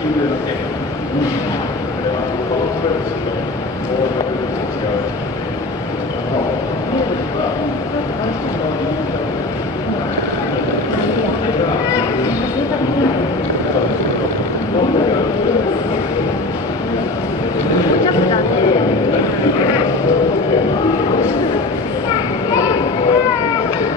金メうルで、うん、あれは本当にすごいですけど。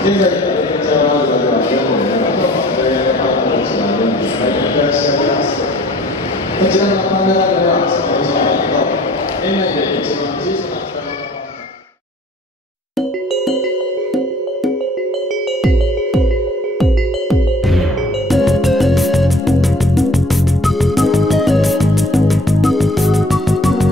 現在、ベンチャーワールドでは、日本7のプレイヤーパートナーたちが現在、最近暮らしております。こちらのパンダラードでは、そのうちの1個、園内で一番小さな